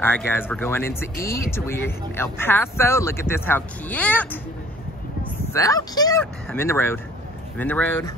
All right, guys, we're going in to eat. We're in El Paso. Look at this, how cute. So cute. I'm in the road. I'm in the road.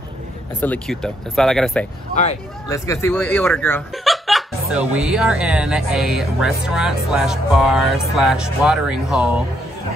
I still look cute though. That's all I gotta say. All right, let's go see what we order, girl. so we are in a restaurant slash bar slash watering hole.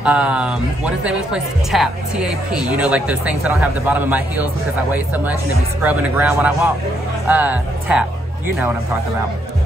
Um, what is the name of this place? Tap, T-A-P. You know, like those things I don't have at the bottom of my heels because I weigh so much and they be scrubbing the ground when I walk. Uh, tap. You know what I'm talking about.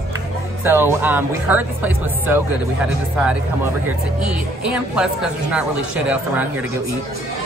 So um, we heard this place was so good that we had to decide to come over here to eat. And plus, because there's not really shit else around here to go eat.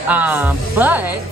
Um, but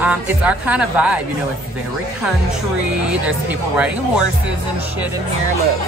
um, it's our kind of vibe. You know, it's very country. There's people riding horses and shit in here. Look.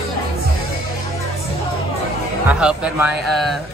I hope that my uh,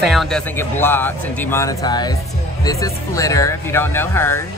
sound doesn't get blocked and demonetized. This is Flitter, if you don't know her.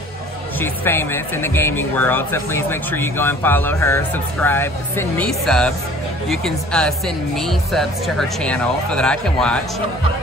She's famous in the gaming world, so please make sure you go and follow her, subscribe, send me subs. You can uh, send me subs to her channel so that I can watch.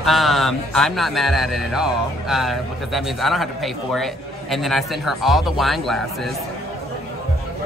Um, I'm not mad at it at all uh, because that means I don't have to pay for it. And then I send her all the wine glasses.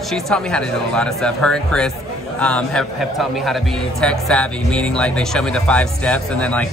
She's taught me how to do a lot of stuff. Her and Chris um, have, have taught me how to be tech savvy, meaning like they show me the five steps and then like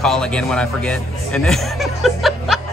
call again when I forget. And then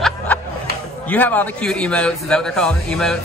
you have all the cute emotes. Is that what they're called? Emotes?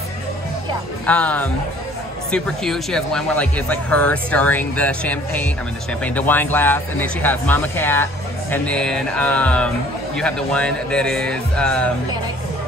Yeah. Um, super cute. She has one where like it's like her stirring the champagne, I mean the champagne, the wine glass, and then she has Mama Cat, and then um, you have the one that is um,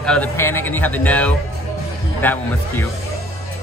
oh the panic, and you have the no. That one was cute.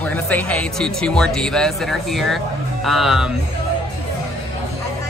We're gonna say hey to two more divas that are here. Um,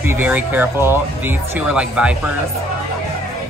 be very careful. These two are like vipers.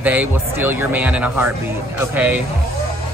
They will steal your man in a heartbeat, okay?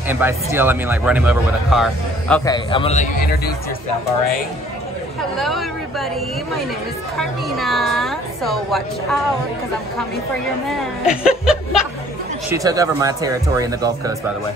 And by steal, I mean like run him over with a car. Okay, I'm gonna let you introduce yourself, all right? Hello everybody, my name is Carmina. So watch out, because I'm coming for your man. She took over my territory in the Gulf Coast, by the way.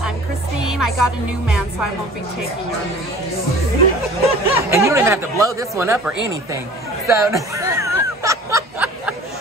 I'm Christine. I got a new man, so I won't be taking your man. And you don't even have to blow this one up or anything. So,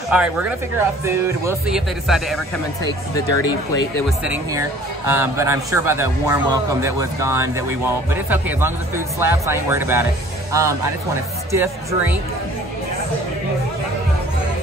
all right, we're gonna figure out food. We'll see if they decide to ever come and take the dirty plate that was sitting here. Um, but I'm sure by the warm welcome that was gone that we won't. But it's okay, as long as the food slaps, I ain't worried about it. Um, I just want a stiff drink.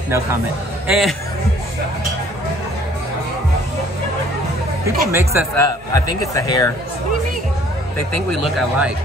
No comment. And people mix us up. I think it's the hair. What do you mean? They think we look alike.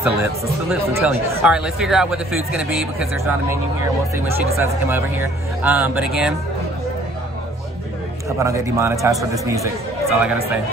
It's the lips. It's the lips. I'm telling you. All right, let's figure out what the food's gonna be because there's not a menu here. We'll see when she decides to come over here. Um, but again, hope I don't get demonetized for this music. That's all I gotta say.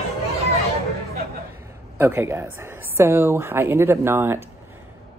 Okay, guys. So I ended up not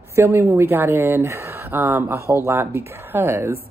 filming when we got in um, a whole lot because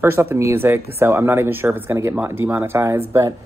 first off the music. So I'm not even sure if it's gonna get demonetized, but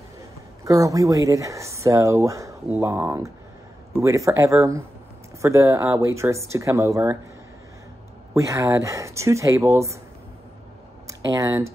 girl, we waited so long. We waited forever for the uh, waitress to come over. We had two tables and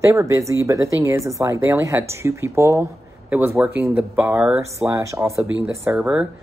they were busy, but the thing is, is like they only had two people. It was working the bar slash also being the server.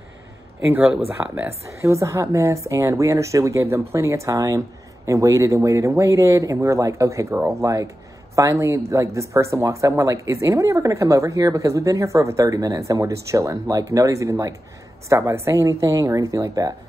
And girl, it was a hot mess. It was a hot mess and we understood we gave them plenty of time and waited and waited and waited. And we were like, okay, girl, like finally, like this person walks up and we're like, is anybody ever gonna come over here? Because we've been here for over 30 minutes and we're just chilling. Like nobody's even like stopped by to say anything or anything like that.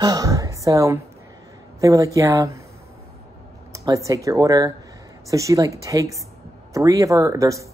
so they were like, yeah, let's take your order. So she like takes three of her, there's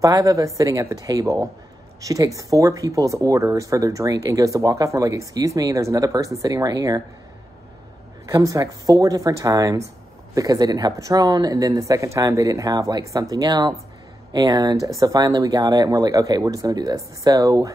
five of us sitting at the table. She takes four people's orders for their drink and goes to walk off. And we're like, excuse me, there's another person sitting right here. Comes back four different times because they didn't have Patron. And then the second time they didn't have like something else. And so finally we got it and we're like, okay, we're just going to do this. So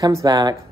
comes back,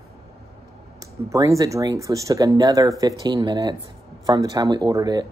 brings the drinks, which took another 15 minutes from the time we ordered it.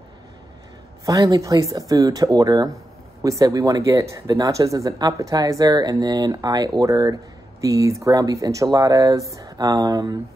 Finally placed a food to order. We said we want to get the nachos as an appetizer, and then I ordered these ground beef enchiladas um,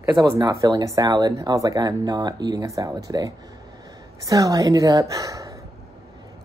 because I was not feeling a salad. I was like, I am not eating a salad today. So I ended up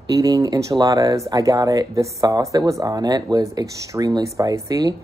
eating enchiladas. I got it. The sauce that was on it was extremely spicy.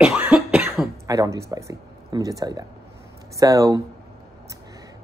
I don't do spicy. Let me just tell you that. So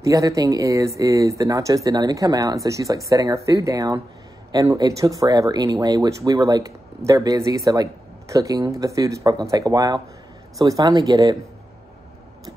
the other thing is, is the nachos did not even come out. And so she's like setting her food down and it took forever anyway, which we were like, they're busy. So like cooking the food is probably gonna take a while. So we finally get it.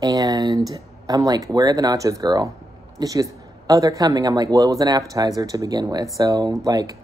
And I'm like, where are the nachos, girl? And she goes, oh, they're coming. I'm like, well, it was an appetizer to begin with. So, like,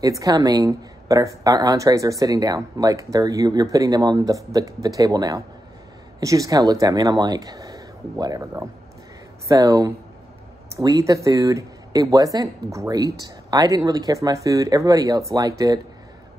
it's coming, but our, our entrees are sitting down. Like, they're you, you're putting them on the, the, the table now. And she just kind of looked at me, and I'm like, whatever, girl. So, we eat the food. It wasn't great. I didn't really care for my food. Everybody else liked it.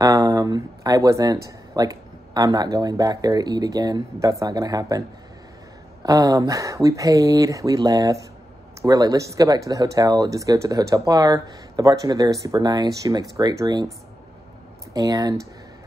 Um, I wasn't, like, I'm not going back there to eat again. That's not going to happen. Um, we paid, we left. We are like, let's just go back to the hotel, just go to the hotel bar. The bartender there is super nice. She makes great drinks. And,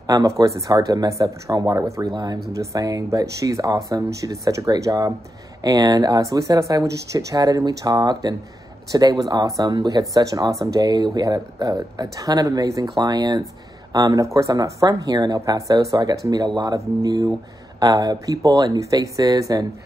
um, of course, it's hard to mess up Patron water with three limes, I'm just saying. But she's awesome. She did such a great job. And uh, so we sat outside and we just chit-chatted and we talked. And today was awesome. We had such an awesome day. We had a, a, a ton of amazing clients. Um, and, of course, I'm not from here in El Paso, so I got to meet a lot of new uh, people and new faces. And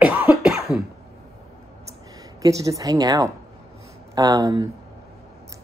get to just hang out. Um,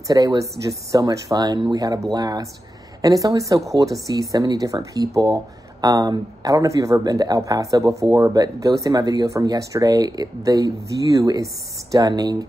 today was just so much fun. We had a blast. And it's always so cool to see so many different people. Um, I don't know if you've ever been to El Paso before, but go see my video from yesterday. It, the view is stunning.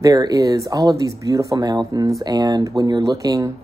There is all of these beautiful mountains, and when you're looking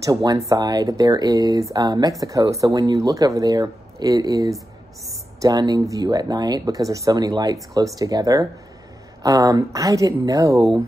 to one side, there is uh, Mexico. So when you look over there, it is stunning view at night because there's so many lights close together. Um, I didn't know,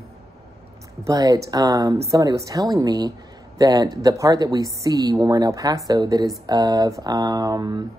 but um, somebody was telling me that the part that we see when we're in El Paso that is of um,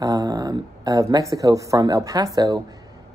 um, of Mexico from El Paso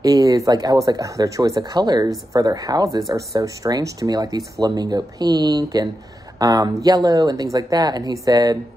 is like I was like oh, their choice of colors for their houses are so strange to me like these flamingo pink and um, yellow and things like that. And he said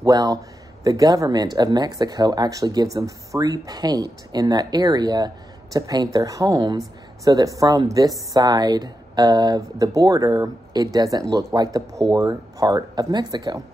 well the government of Mexico actually gives them free paint in that area to paint their homes so that from this side of the border, it doesn't look like the poor part of Mexico.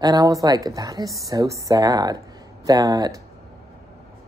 And I was like, that is so sad that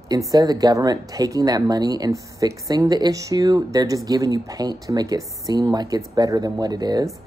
instead of the government taking that money and fixing the issue, they're just giving you paint to make it seem like it's better than what it is.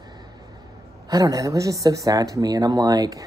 I don't know. That was just so sad to me. And I'm like,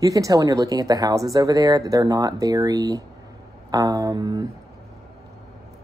you can tell when you're looking at the houses over there that they're not very um,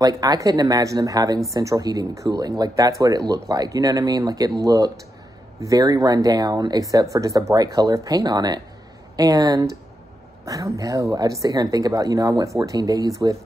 like I couldn't imagine them having central heating and cooling. Like that's what it looked like. You know what I mean? Like it looked very run down except for just a bright color of paint on it. And I don't know. I just sit here and think about, you know, I went 14 days with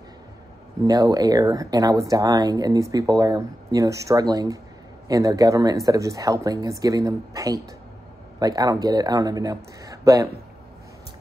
no air and I was dying and these people are, you know, struggling and their government instead of just helping is giving them paint. Like I don't get it. I don't even know. But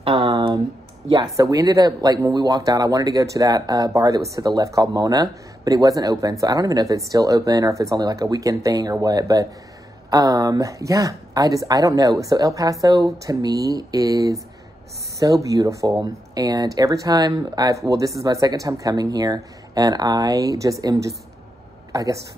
um yeah, so we ended up, like, when we walked out, I wanted to go to that uh, bar that was to the left called Mona, but it wasn't open. So I don't even know if it's still open or if it's only like a weekend thing or what. But um, yeah, I just, I don't know. So El Paso to me is so beautiful. And every time I've, well, this is my second time coming here, and I just am just, I guess,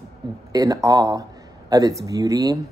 in awe of its beauty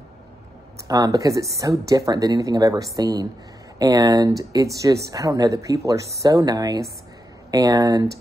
um, because it's so different than anything I've ever seen. And it's just, I don't know, the people are so nice. And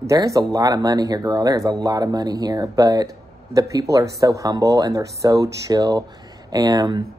there's a lot of money here, girl. There's a lot of money here. But the people are so humble and they're so chill. And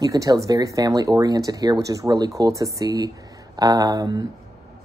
you can tell it's very family oriented here, which is really cool to see. Um,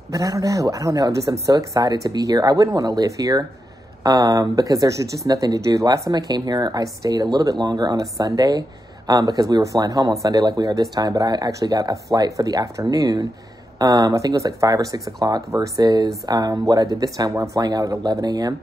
but I don't know. I don't know. I'm just, I'm so excited to be here. I wouldn't want to live here um, because there's just nothing to do. The last time I came here, I stayed a little bit longer on a Sunday um, because we were flying home on Sunday like we are this time, but I actually got a flight for the afternoon. Um, I think it was like 5 or 6 o'clock versus um, what I did this time where I'm flying out at 11 a.m.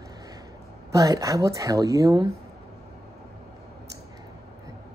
But I will tell you,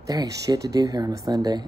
there ain't shit to do here on a Sunday.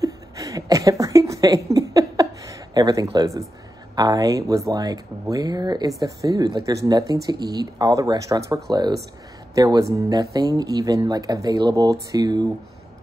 everything, everything closes. I was like, where is the food? Like, there's nothing to eat. All the restaurants were closed. There was nothing even like available to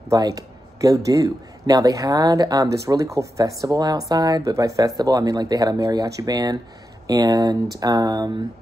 like go do. Now they had um, this really cool festival outside, but by festival I mean like they had a mariachi band and um,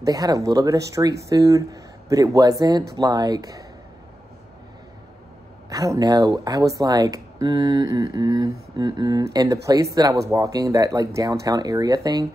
they had a little bit of street food, but it wasn't like I don't know. I was like, mm, mm, mm, and the place that I was walking, that like downtown area thing,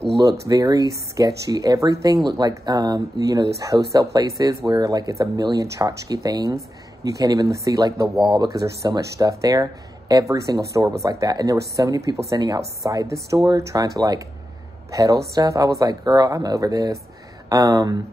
looked very sketchy. Everything looked like, um, you know, those wholesale places where like it's a million tchotchke things you can't even see like the wall because there's so much stuff there. every single store was like that. And there were so many people standing outside the store trying to like peddle stuff. I was like, girl, I'm over this. Um,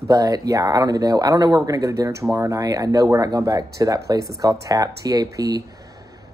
but yeah, I don't even know. I don't know where we're going to go to dinner tomorrow night. I know we're not going back to that place. It's called TAP, T-A-P.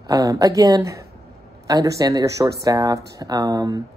Um, again, I understand that you're short-staffed, um,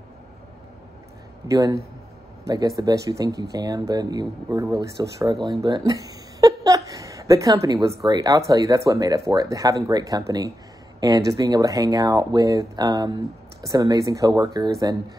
doing, I guess, the best you think you can, but you we're really still struggling. But the company was great. I'll tell you, that's what made it for it. Having great company and just being able to hang out with um, some amazing coworkers and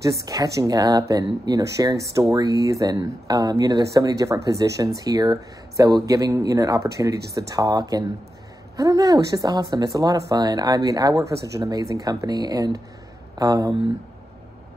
just catching up and, you know, sharing stories. And, um, you know, there's so many different positions here. So giving, you know, an opportunity just to talk and I don't know. It's just awesome. It's a lot of fun. I mean, I work for such an amazing company and, um,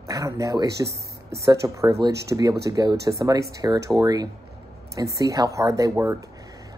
I don't know. It's just such a privilege to be able to go to somebody's territory and see how hard they work.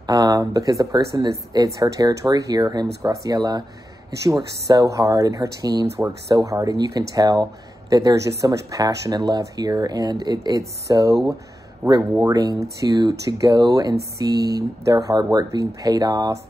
Um, because the person that's, it's her territory here, her name is Graciela, and she works so hard and her teams work so hard and you can tell that there's just so much passion and love here and it, it's so rewarding to to go and see their hard work being paid off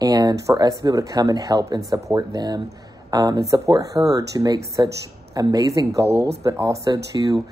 and for us to be able to come and help and support them um, and support her to make such amazing goals but also to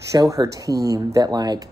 show her team that like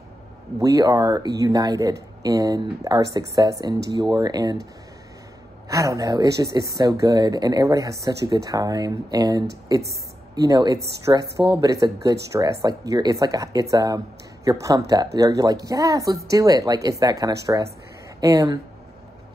we are united in our success in Dior and I don't know, it's just, it's so good. And everybody has such a good time. And it's, you know, it's stressful, but it's a good stress. Like you're, it's like, a, it's a, you're pumped up. You're, you're like, yes, let's do it. Like it's that kind of stress. And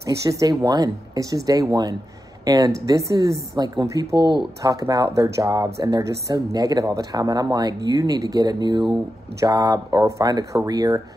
it's just day one. It's just day one. And this is like when people talk about their jobs and they're just so negative all the time. And I'm like, you need to get a new job or find a career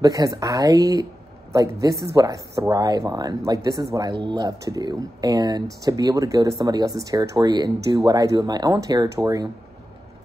because I like this is what I thrive on. Like this is what I love to do. And to be able to go to somebody else's territory and do what I do in my own territory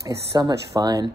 is so much fun.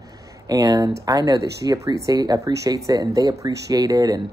And I know that she appreciate, appreciates it and they appreciate it. And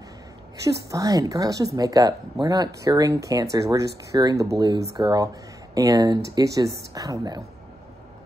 it's just fun. Girl, it's just makeup. We're not curing cancers. We're just curing the blues, girl. And it's just, I don't know.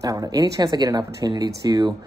I don't know. Any chance I get an opportunity to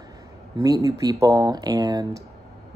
meet new people and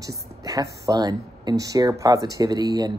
just have fun and share positivity and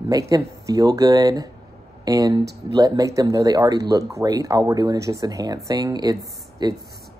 make them feel good and let make them know they already look great. All we're doing is just enhancing. It's it's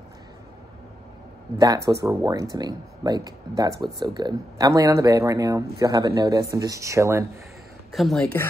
that's what's rewarding to me. Like that's what's so good. I'm laying on the bed right now. If y'all haven't noticed, I'm just chilling. Come like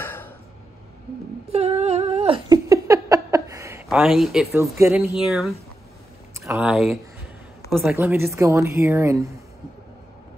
I it feels good in here. I was like, let me just go on here and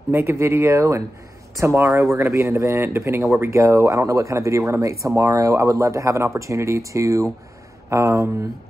make a video and tomorrow we're going to be in an event depending on where we go. I don't know what kind of video we're going to make tomorrow. I would love to have an opportunity to um,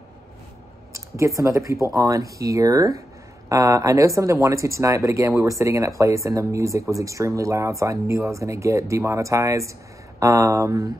get some other people on here. Uh, i know some of them wanted to tonight but again we were sitting in that place and the music was extremely loud so i knew i was going to get demonetized. Um,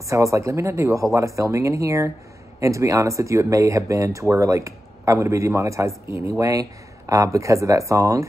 so i was like let me not do a whole lot of filming in here. And to be honest with you it may have been to where like i'm going to be demonetized anyway uh, because of that song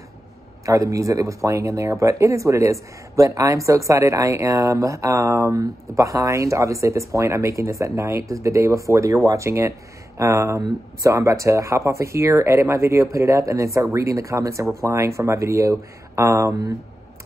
or the music that was playing in there, but it is what it is. But I'm so excited. I am um, behind, obviously, at this point. I'm making this at night, the day before that you're watching it. Um, so I'm about to hop off of here, edit my video, put it up, and then start reading the comments and replying from my video um,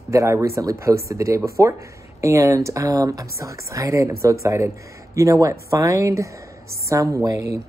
that I recently posted the day before. And um, I'm so excited. I'm so excited. You know what? Find some way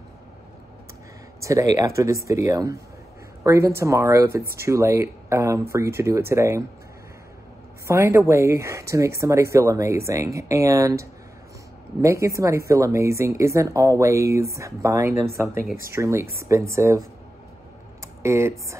today after this video or even tomorrow if it's too late um, for you to do it today, find a way to make somebody feel amazing. And making somebody feel amazing isn't always buying them something extremely expensive. It's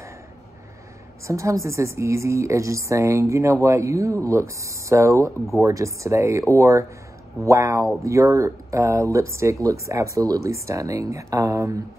sometimes it's as easy as just saying, you know what, you look so gorgeous today. Or, wow, your uh, lipstick looks absolutely stunning. Um,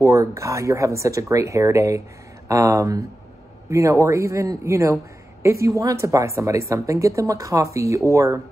or God, you're having such a great hair day. Um, you know, or even, you know, if you want to buy somebody something, get them a coffee or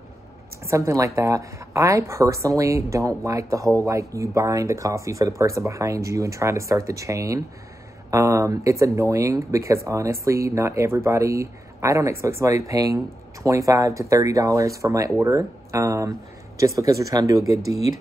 something like that. I personally don't like the whole, like, you buying the coffee for the person behind you and trying to start the chain. Um, it's annoying because honestly, not everybody, I don't expect somebody to paying 25 to $30 for my order, um, just because they're trying to do a good deed.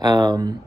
Um,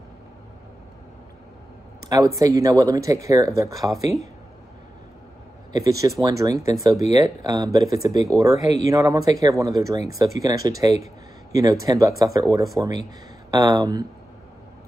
I would say, you know what, let me take care of their coffee. If it's just one drink, then so be it. Um, but if it's a big order, hey, you know what, I'm going to take care of one of their drinks. So if you can actually take, you know, 10 bucks off their order for me. Um,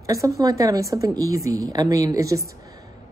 or something like that. I mean, something easy. I mean, it's just,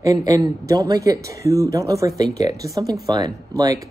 and, and don't make it too, don't overthink it. Just something fun. Like,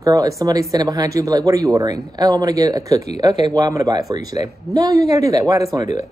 girl, if somebody's standing behind you and be like, what are you ordering? Oh, I'm going to get a cookie. Okay, well, I'm going to buy it for you today. No, you ain't got to do that. Why? I just want to do it.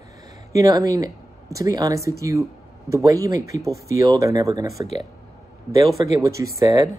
You know, I mean, to be honest with you, the way you make people feel, they're never going to forget. They'll forget what you said,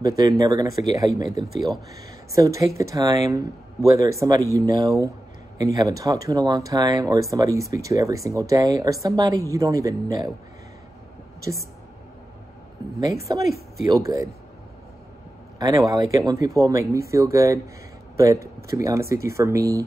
but they're never going to forget how you made them feel. So take the time, whether it's somebody you know and you haven't talked to in a long time, or somebody you speak to every single day, or somebody you don't even know. Just make somebody feel good. I know I like it when people make me feel good, but to be honest with you, for me,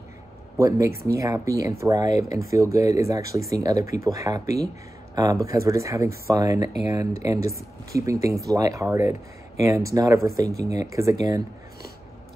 what makes me happy and thrive and feel good is actually seeing other people happy um, because we're just having fun and and just keeping things lighthearted and not overthinking it. Because again,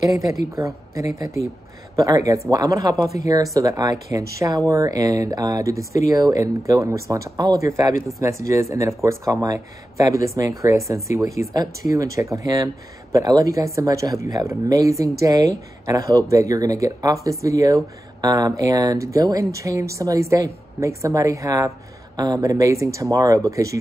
it ain't that deep, girl. It ain't that deep. But all right, guys. Well, I'm to hop off of here so that I can shower and uh, do this video and go and respond to all of your fabulous messages. And then, of course, call my fabulous man, Chris, and see what he's up to and check on him. But I love you guys so much. I hope you have an amazing day. And I hope that you're to get off this video um, and go and change somebody's day. Make somebody have um, an amazing tomorrow because you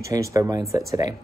changed their mindset today.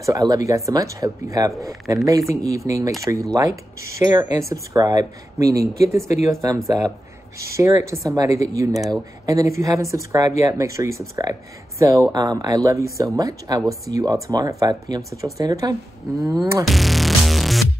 So I love you guys so much. Hope you have an amazing evening. Make sure you like, share, and subscribe, meaning give this video a thumbs up, share it to somebody that you know, and then if you haven't subscribed yet, make sure you subscribe. So um, I love you so much. I will see you all tomorrow at 5 p.m. Central Standard Time. Mwah.